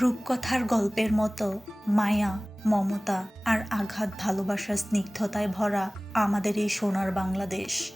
রূপকথার গল্পের মতো মায়া, মমতা আর আঘাত ভালোবাসার স্নিগ্ধতায় ভরা আমাদের এই সোনার বাংলাদেশ।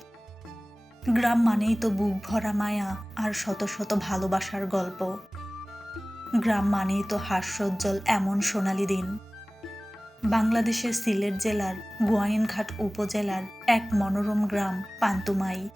গ্রাম মানেই তো বুক ভরা মায়া আর শত শত ভালোবাসার গল্প। গ্রাম মানেই তো হাস্যোজ্জ্বল এমন সোনালি দিন। বাংলাদেশের সিলেট জেলার গোয়াইনঘাট উপজেলার এক মনোরম গ্রাম পান্তুমাই।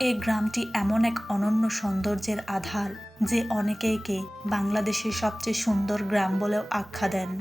এই গ্রামটি এমন এক অনন্য সৌন্দর্যের আধার যে অনেকে একে বাংলাদেশের সবচেয়ে সুন্দর গ্রাম বলেও আখ্যা দেন।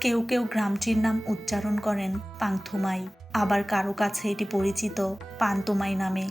কেউ কেউ গ্রামটির নাম উচ্চারণ করেন পাংথুমাই, আবার কারও কাছে এটি পরিচিত পান্তুমাই নামে।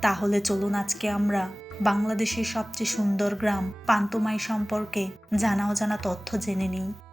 তাহলে চলুন আজকে আমরা বাংলাদেশের সবচেয়ে সুন্দর গ্রাম পান্তুমাই সম্পর্কে জানা অজানা তথ্য জেনে নিই।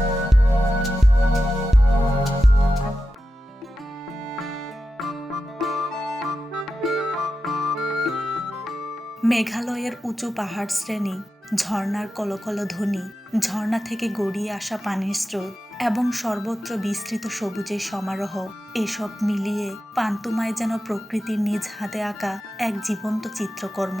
মেঘালয়ের উঁচু পাহাড় শ্রেণি, ঝর্ণার কলকল ধ্বনি, ঝর্ণা থেকে গড়িয়ে আসা পানির স্রোত এবং সর্বত্র বিস্তৃত সবুজের সমারোহ, এসব মিলিয়ে পান্তুমায় যেন প্রকৃতির নিজ হাতে আঁকা এক জীবন্ত চিত্রকর্ম।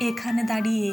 এখানে দাঁড়িয়ে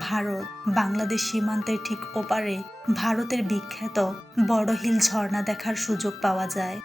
ভারত, বাংলাদেশ সীমান্তের ঠিক ওপারে ভারতের বিখ্যাত বড়হিল ঝর্ণা দেখার সুযোগ পাওয়া যায়।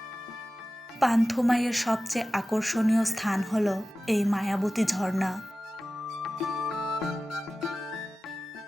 পান্থমাইয়ের সবচেয়ে আকর্ষণীয় স্থান হল এই মায়াবতী ঝর্ণা।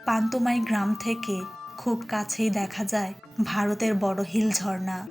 পান্তুমাই গ্রাম থেকে খুব কাছেই দেখা যায় ভারতের বড় হিল ঝর্ণা।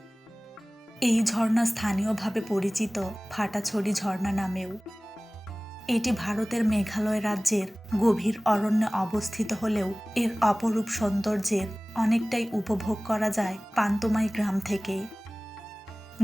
এই ঝর্ণা স্থানীয়ভাবে পরিচিত ফাটাছড়ি ঝর্ণা নামেও। এটি ভারতের মেঘালয় রাজ্যের গভীর অরণ্যে অবস্থিত হলেও এর অপরূপ সৌন্দর্যের অনেকটাই উপভোগ করা যায় পান্তুমাই গ্রাম থেকে।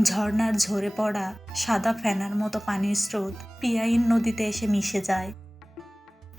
ঝর্ণার ঝরে পড়া সাদা ফেনার মতো পানির স্রোত পিয়াইন নদীতে এসে মিশে যায়।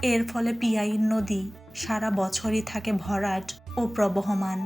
এর ফলে পিয়াইন নদী সারা বছরই থাকে ভরাট ও প্রবহমান।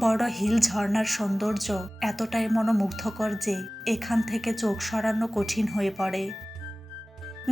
বড় হিল ঝর্ণার সৌন্দর্য এতটাই মনোমুগ্ধকর যে এখান থেকে চোখ সরানো কঠিন হয়ে পড়ে।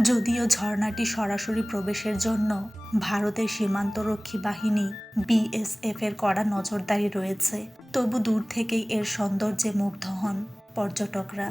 যদিও ঝর্ণাটি সরাসরি প্রবেশের জন্য ভারতের সীমান্তরক্ষী বাহিনী বিএসএফ এর কড়া নজরদারি রয়েছে, তবু দূর থেকেই এর সৌন্দর্যে মুগ্ধ হন পর্যটকরা।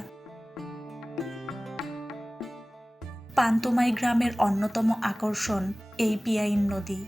পান্তুমাই গ্রামের অন্যতম আকর্ষণ এই পিয়াইন নদী।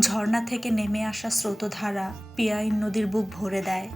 ঝর্ণা থেকে নেমে আসা স্রোতধারা পিয়াইন নদীর বুক ভরে দেয়।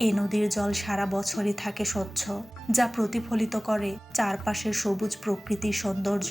এ নদীর জল সারা বছরই থাকে স্বচ্ছ, যা প্রতিফলিত করে চারপাশের সবুজ প্রকৃতির সৌন্দর্য।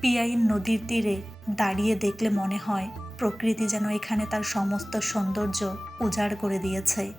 পিয়াইন নদীর তীরে দাঁড়িয়ে দেখলে মনে হয় প্রকৃতি যেন এখানে তার সমস্ত সৌন্দর্য উজাড় করে দিয়েছে।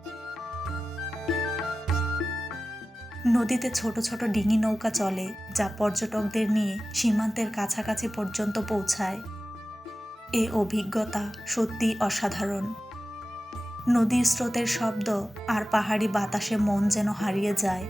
নদীতে ছোট ছোট ডিঙি নৌকা চলে, যা পর্যটকদের নিয়ে সীমান্তের কাছাকাছি পর্যন্ত পৌঁছায়। এ অভিজ্ঞতা সত্যি অসাধারণ। নদীর স্রোতের শব্দ আর পাহাড়ি বাতাসে মন যেন হারিয়ে যায়।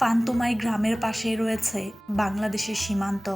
পান্তুমাই গ্রামের পাশেই রয়েছে বাংলাদেশের সীমান্ত।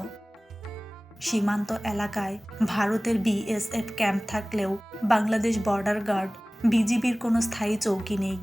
সীমান্ত এলাকায় ভারতের বিএসএফ ক্যাম্প থাকলেও বাংলাদেশ বর্ডার গার্ড, বিজিবির কোনো স্থায়ী চৌকি নেই।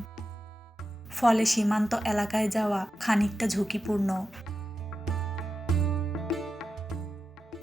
ফলে সীমান্ত এলাকায় যাওয়া খানিকটা ঝুঁকিপূর্ণ।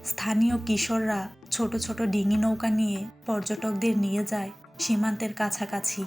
স্থানীয় কিশোররা ছোট ছোট ডিঙি নৌকা নিয়ে পর্যটকদের নিয়ে যায় সীমান্তের কাছাকাছি।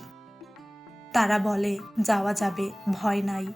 তারা বলে, যাওয়া যাবে, ভয় নাই।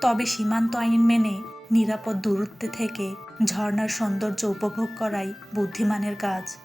তবে সীমান্ত আইন মেনে নিরাপদ দূরত্বে থেকে ঝর্ণার সৌন্দর্য উপভোগ করাই বুদ্ধিমানের কাজ।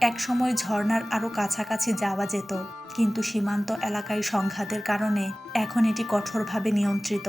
একসময় ঝর্ণার আরও কাছাকাছি যাওয়া যেত। কিন্তু সীমান্ত এলাকায় সংঘাতের কারণে এখন এটি কঠোরভাবে নিয়ন্ত্রিত।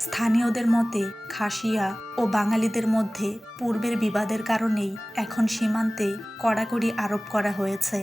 স্থানীয়দের মতে, খাসিয়া ও বাঙালিদের মধ্যে পূর্বের বিবাদের কারণেই এখন সীমান্তে কড়াকড়ি আরোপ করা হয়েছে।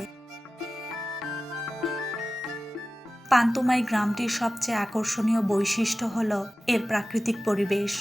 পান্তুমাই গ্রামটির সবচেয়ে আকর্ষণীয় বৈশিষ্ট্য হল এর প্রাকৃতিক পরিবেশ।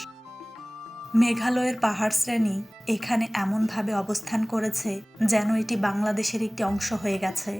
মেঘালয়ের পাহাড় শ্রেণি এখানে এমনভাবে অবস্থান করেছে যেন এটি বাংলাদেশের একটি অংশ হয়ে গেছে।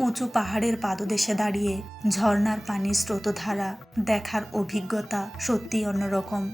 উঁচু পাহাড়ের পাদদেশে দাঁড়িয়ে ঝর্ণার পানির স্রোতধারা দেখার অভিজ্ঞতা সত্যি অন্যরকম।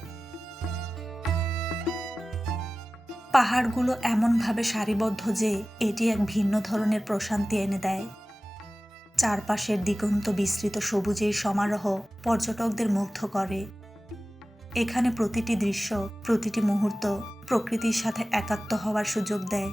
পাহাড়গুলো এমনভাবে সারিবদ্ধ যে এটি এক ভিন্ন ধরনের প্রশান্তি এনে দেয়। চারপাশের দিগন্ত বিস্তৃত সবুজের সমারোহ পর্যটকদের মুগ্ধ করে। এখানে প্রতিটি দৃশ্য, প্রতিটি মুহূর্ত প্রকৃতির সাথে একাত্ম হওয়ার সুযোগ দেয়।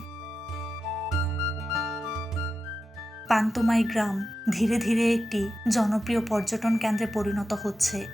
পান্তমাই গ্রাম ধীরে ধীরে একটি জনপ্রিয় পর্যটন কেন্দ্রে পরিণত হচ্ছে।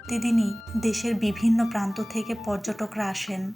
প্রতিদিনই দেশের বিভিন্ন প্রান্ত থেকে পর্যটকরা আসেন।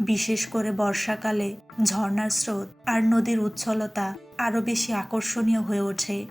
বিশেষ করে বর্ষাকালে ঝর্ণার স্রোত আর নদীর উচ্ছলতা আরও বেশি আকর্ষণীয় হয়ে ওঠে।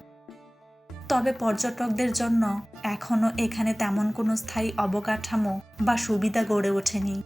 তবে পর্যটকদের জন্য এখনও এখানে তেমন কোনো স্থায়ী অবকাঠামো বা সুবিধা গড়ে ওঠেনি।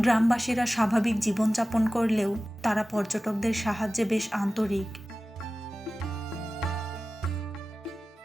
গ্রামবাসীরা স্বাভাবিক জীবনযাপন করলেও তারা পর্যটকদের সাহায্যে বেশ আন্তরিক।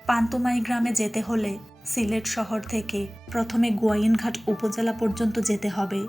পান্তমাই গ্রামে যেতে হলে সিলেট শহর থেকে প্রথমে গোয়াইনঘাট উপজেলা পর্যন্ত যেতে হবে।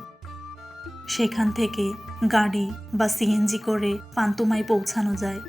সেখান থেকে গাড়ি বা সিএনজি করে পান্তুমাই পৌঁছানো যায়।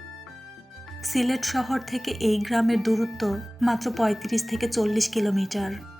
সিলেট শহর থেকে এই গ্রামের দূরত্ব মাত্র ৩৫ থেকে চল্লিশ কিলোমিটার।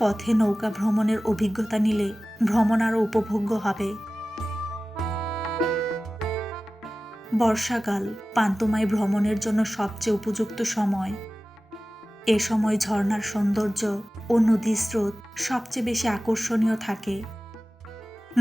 পথে নৌকা ভ্রমণের অভিজ্ঞতা নিলে ভ্রমণ আরও উপভোগ্য হবে। বর্ষাকাল পান্তুমাই ভ্রমণের জন্য সবচেয়ে উপযুক্ত সময়। এ সময় ঝর্ণার সৌন্দর্য ও নদীর স্রোত সবচেয়ে বেশি আকর্ষণীয় থাকে।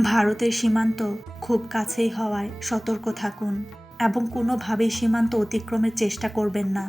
ভারতের সীমান্ত খুব কাছেই হওয়ায় সতর্ক থাকুন এবং কোনোভাবেই সীমান্ত অতিক্রমের চেষ্টা করবেন না।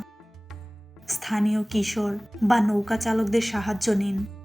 স্থানীয় কিশোর বা নৌকা চালকদের সাহায্য নিন।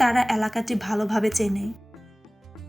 তারা এলাকাটি ভালোভাবে চেনে।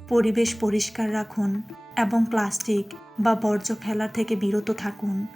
পরিবেশ পরিষ্কার রাখুন এবং প্লাস্টিক বা বর্জ্য ফেলা থেকে বিরত থাকুন।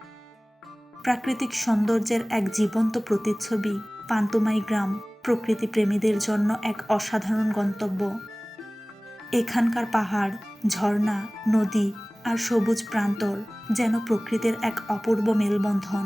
প্রাকৃতিক সৌন্দর্যের এক জীবন্ত প্রতিচ্ছবি পান্তুমাই গ্রাম প্রকৃতি প্রেমীদের জন্য এক অসাধারণ গন্তব্য। এখানকার পাহাড়, ঝর্ণা, নদী আর সবুজ প্রান্তর যেন প্রকৃতির এক অপূর্ব মেলবন্ধন।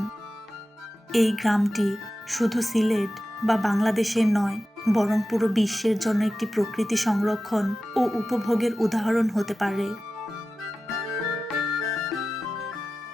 এই গ্রামটি শুধু সিলেট বা বাংলাদেশের নয় বরং পুরো বিশ্বের জন্য একটি প্রকৃতি সংরক্ষণ ও উপভোগের উদাহরণ হতে পারে।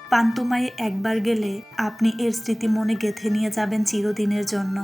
পান্তুমায়ে একবার গেলে আপনি এর স্মৃতি মনে গেঁথে নিয়ে যাবেন চিরদিনের জন্য।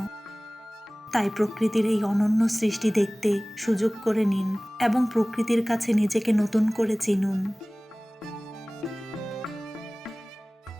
তাই প্রকৃতির এই অনন্য সৃষ্টি দেখতে সুযোগ করে নিন এবং প্রকৃতির কাছে নিজেকে নতুন করে চিনুন।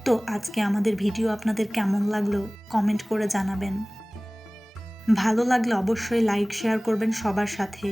তো আজকে আমাদের ভিডিও আপনাদের কেমন লাগল কমেন্ট করে জানাবেন। ভালো লাগলে অবশ্যই লাইক শেয়ার করবেন সবার সাথে।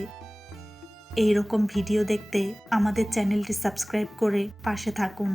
এই রকম ভিডিও দেখতে আমাদের চ্যানেলটি সাবস্ক্রাইব করে পাশে থাকুন।